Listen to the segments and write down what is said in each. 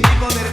keep on it.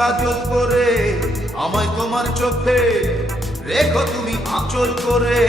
হেফাজত করে। আমায় তোমার চোখে রেখো তুমি আঁচল করে।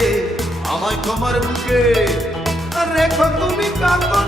আমায় তোমার বুকে রেখো তুমি কাকন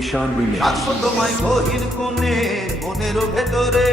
ঈশান মিলে। রাখব তোমায় গহীন কোণে, মনের ভেতরে।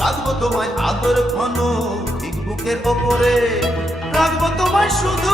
রাখব তোমায় আদর ঘন, ঠিক বুকের ওপরে। রাখব তোমায় শুধু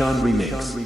Sean Remix.